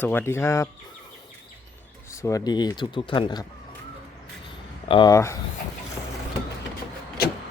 สวัสดีครับ สวัสดีทุกทุกท่านนะครับเออ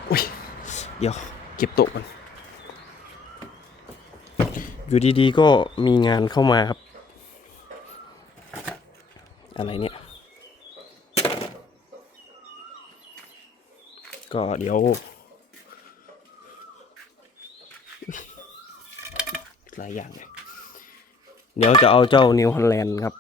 อุ๊ยเดี๋ยวเก็บโต๊ะก่อนอยู่ดีๆก็มีงานเข้ามาครับ อะไรเนี่ย ก็เดี๋ยวหลายอย่างเลย เดี๋ยวจะเอาเจ้านิวฮอลแลนด์ครับ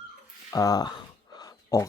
อ่าออก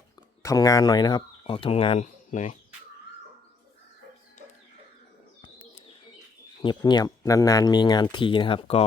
ทำงานหน่อยนะครับ ออกทำงานหน่อยเงียบๆนานๆมีงานทีนะครับ ก็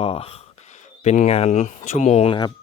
เป็นงานชั่วโมงนะครับ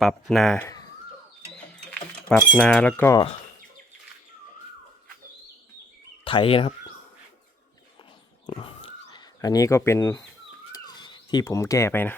ปรับนา ปรับนาแล้วก็ ไถนะครับ อันนี้ก็เป็นที่ผมแก้ไปนะ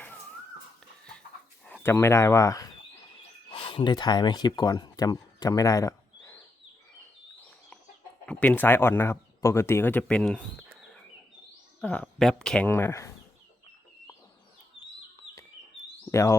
จำไม่ได้ว่า ได้ถ่ายไหมคลิปก่อนจำจำไม่ได้แล้ว เป็นสายอ่อนนะครับ ปกติก็จะเป็นแบบแข็งมา เดี๋ยว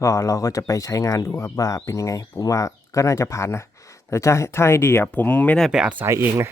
ก็เราก็จะไปใช้งานดูครับว่าเป็นยังไง ผมว่าก็น่าจะผ่านนะ แต่ถ้าถ้าให้ดีอะผมไม่ได้ไปอัดสายเองนะ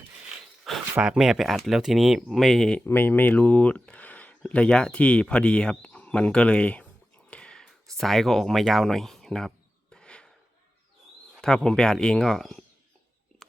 ฝากแม่ไปอัดแล้วทีนี้ไม่ไม่ไม่รู้ระยะที่พอดีครับ มันก็เลยสายก็ออกมายาวหน่อยนะครับ ถ้าผมไปอัดเองก็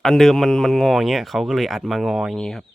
อันเดิมมันมันงอเงี้ยเขาก็เลยอัดมางออย่างเงี้ยครับ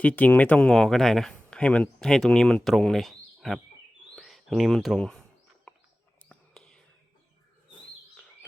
ที่จริงไม่ต้องงอก็ได้นะ ให้มันให้ตรงนี้มันตรงเลยนะครับ ตรงนี้มันตรง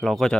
เราก็จะ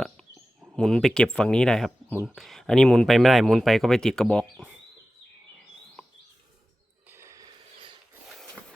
หมุนไปเก็บฝั่งนี้ได้ครับ หมุน อันนี้หมุนไปไม่ได้หมุนไปก็ไปติดกระบอก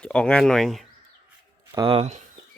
จะออกงานหน่อย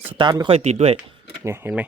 สตาร์ทไม่ค่อยติดด้วย เนี่ยเห็นไหม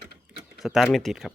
สตาร์ทไม่ติดครับ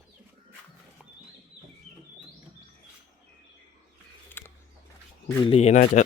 ดีเลยน่าจะ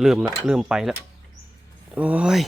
เริ่มละเริ่มไปแล้ว โอ้ย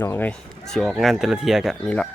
น้องไงสิออกงานแต่ละเทียกะนี่ละ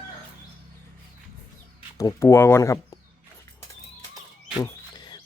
ตรงปัวก่อนครับ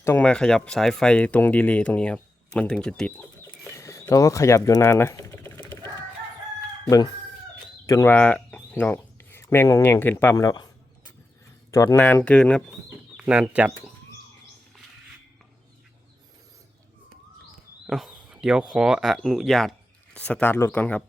ต้องมาขยับสายไฟตรงดีเลย์ตรงนี้ครับ มันถึงจะติดแล้วก็ขยับอยู่นานนะ เบิง จนว่าพี่น้องแม่งงแงงขึ้นปั๊มแล้ว จอดนานเกินครับ นานจัดเอาเดี๋ยวขออนุญาตสตาร์ทรถก่อนครับ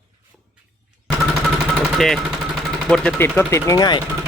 โอเค บทจะติดก็ติดง่าย ๆ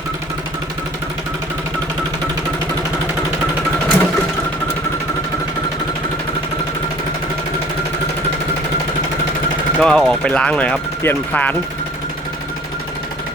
ก็เอาออกไปล้างหน่อยครับ เปลี่ยนผาน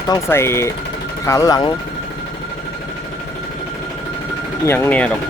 ต้องใส่ผานหลังอหย่างเนี่ยดอก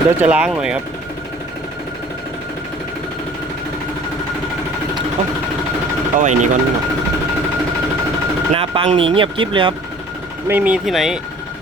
เดี๋ยวจะล้างหน่อยครับเอาเอาไว้นี่ก่อนน้าปังนี่เงียบกริบเลยครับ ไม่มีที่ไหน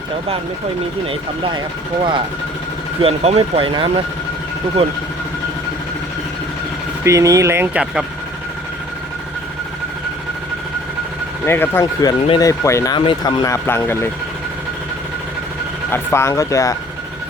แถวบ้านไม่ค่อยมีที่ไหนทำได้ครับ เพราะว่าเขื่อนเขาไม่ปล่อยน้ำนะทุกคน ปีนี้แรงจัดครับแม้กระทั่งเขื่อนไม่ได้ปล่อยน้ำให้ทำนาปลังกันเลย อัดฟางก็จะ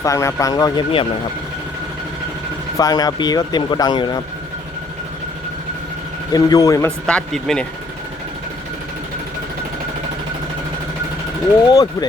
ฟางนาปลังก็เงียบๆนะครับ ฟางนาปีก็เต็มกระดังอยู่นะครับ MU มันสตาร์ทติดไหมเนี่ย โอ้ยผู้ใด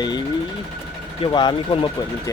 เกี่ยวว่ามีคนมาเปิดกุญแจ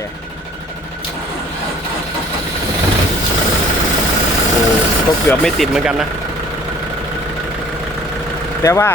โอ้ ก็เกือบไม่ติดเหมือนกันนะ แต่ว่า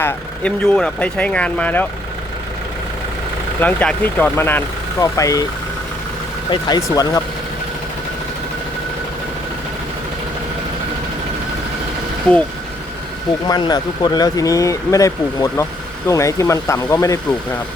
MU นะไปใช้งานมาแล้ว หลังจากที่จอดมานานก็ไปไปไถสวนครับ ปลูกปลูกมันนะทุกคนแล้วทีนี้ไม่ได้ปลูกหมดเนาะตรงไหนที่มันต่ำก็ไม่ได้ปลูกนะครับ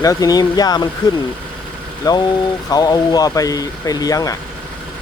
แล้วทีนี้หญ้ามันขึ้น แล้วเขาเอาวัวไปไปเลี้ยงอะ่ะ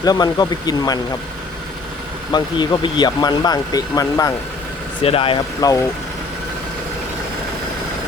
แล้วมันก็ไปกินมันครับ บางทีก็ไปเหยียบมันบ้างเตะมันบ้างเสียดายครับเรา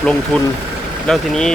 ลงทุน แล้วทีนี้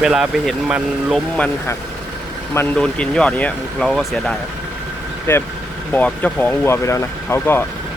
เวลาไปเห็นมันล้มมันหัก มันโดนกินยอดเงี้ย เราก็เสียดายครับแต่บอกเจ้าของวัวไปแล้วนะเขาก็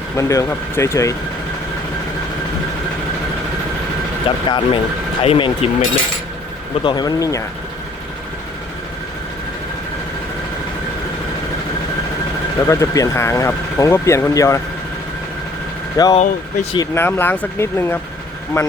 เหมือนเดิมครับเฉยๆจัดการแมงไถแมงทิมเม็ดเลยบ่ต้องให้มันมีหยา แล้วก็จะเปลี่ยนหางนะครับ ผมก็เปลี่ยนคนเดียวนะ เดี๋ยวไปฉีดน้ำล้างสักนิดนึงครับ มัน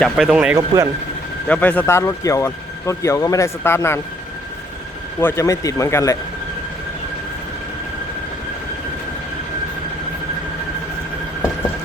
จับไปตรงไหนก็เปื้อน เดี๋ยวไปสตาร์ทรถเกี่ยวก่อน รถเกี่ยวก็ไม่ได้สตาร์ทนาน กลัวจะไม่ติดเหมือนกันแหละ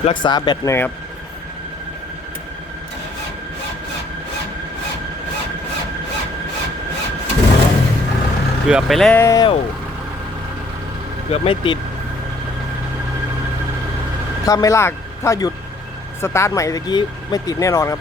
รักษาแบตหน่อยครับ เกือบไปแล้ว เกือบไม่ติด ถ้าไม่ลากถ้าหยุดสตาร์ทใหม่ตะกี้ไม่ติดแน่นอนครับ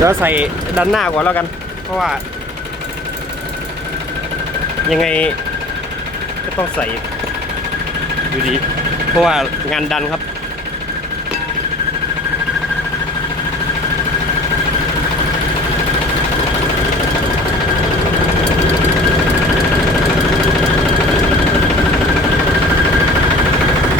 แล้วใส่ด้านหน้าก่อนแล้วกัน เพราะว่า ยังไงก็ต้องใส่อยู่ดี เพราะว่างานดันครับ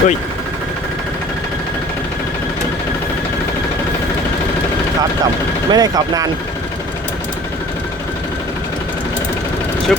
เฮ้ย ครับต่ำ ไม่ได้ขับนานชึบ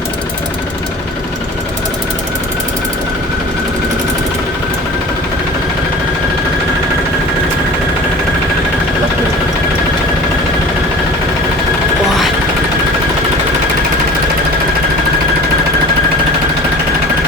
โอ้ย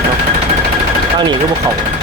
เอาทางนี้ก็บอกเขา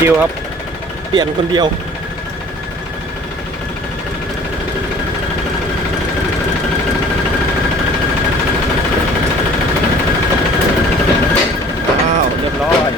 ชิวๆครับ เปลี่ยนคนเดียว อ้าว เรียบร้อย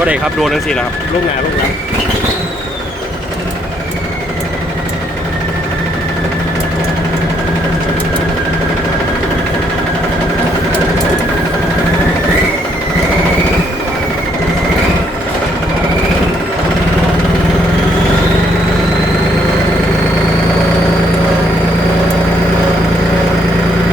ก็ได้ครับโดนทั้งสี่แล้วครับลูกหนาลูกหลัง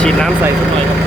ฉีดน้ำใส่สักหน่อยครับ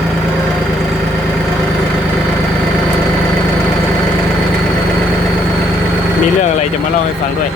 มีเรื่องอะไรจะ มาเล่าให้ฟังด้วย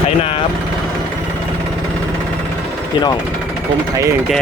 ไถนาครับพี่น้อง ผมไถเองแก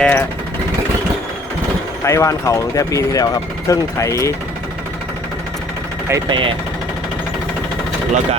ไถวานเขาตั้งแต่ปีที่แล้วครับเพิ่งไถไถแปรแล้วก็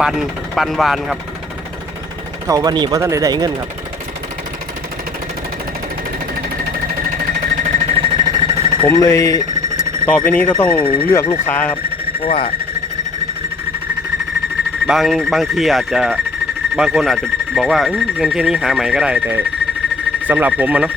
ปันปันวานครับเขาวันนี้เพราะท่านได้ได้เงินครับผมเลย ต่อไปนี้ก็ต้องเลือกลูกค้าครับ เพราะว่า บางบางทีอาจจะบางคนอาจจะบอกว่าเงินแค่นี้หาใหม่ก็ได้ แต่สำหรับผมอะเนาะ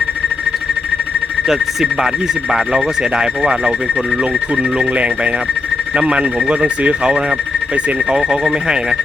จะสิบบาทยี่สิบาทเราก็เสียดายเพราะว่าเราเป็นคนลงทุนลงแรงไปนะครับ น้ำมันผมก็ต้องซื้อเขานะครับ ไปเซ็นเขาเขาก็ไม่ให้นะ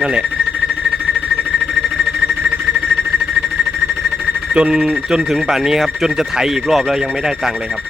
นั่นแหละ จนจนถึงป่านนี้ครับ จนจะไถอีกรอบแล้วยังไม่ได้ตังค์เลยครับ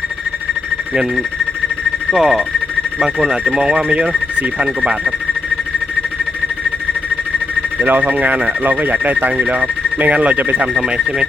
เงินก็บางคนอาจจะมองว่าไม่เยอะสี่พันกว่าบาทครับแต่เราทำงานอะ เราก็อยากได้ตังค์อยู่แล้วครับ ไม่งั้นเราจะไปทำทำไมใช่ไหม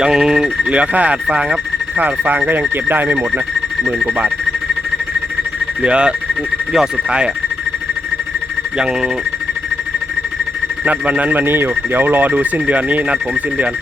ยังเหลือค่าอัดฟางครับ ค่าอัดฟางก็ยังเก็บได้ไม่หมดนะหมื่นกว่าบาท เหลือยอดสุดท้ายอะ ยัง นัดวันนั้นวันนี้อยู่ เดี๋ยวรอดูสิ้นเดือนนี้นัดผมสิ้นเดือน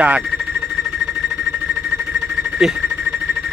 จาก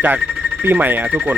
จากปีใหม่อะทุกคน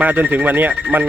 มาจนถึงวันนี้มัน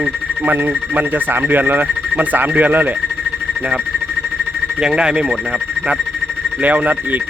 มันมันจะสามเดือนแล้วนะมันสามเดือนแล้วแหละนะครับ ยังได้ไม่หมดนะครับ นัดแล้วนัดอีก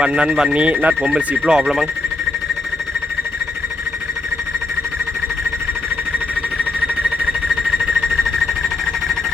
วันนั้นวันนี้นัดผมเป็นสิบรอบแล้วมั้ง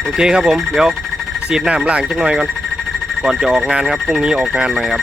โอเคครับผม เดี๋ยว ซีดน้ำล้างจักหน่อยก่อน ก่อนจะออกงานครับ พรุ่งนี้ออกงานหน่อยครับ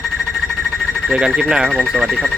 เจอกันคลิปหน้าครับผม สวัสดีครับ